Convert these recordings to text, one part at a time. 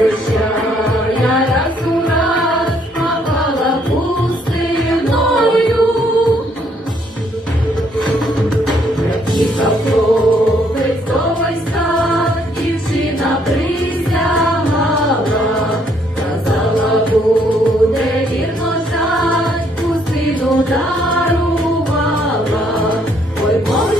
Yeah.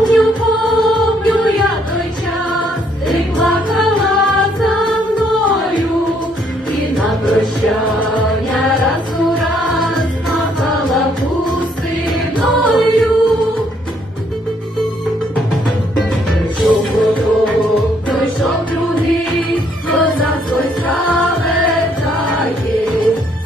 Помню, помню я той час, ти плакала за мною, і на прощання раз у раз махала пустиною. Прийшов поток, пройшов другий, козацької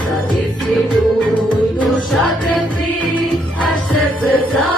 Завівки йдуть, душа тремтить, аж серце замирає.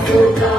azúcar.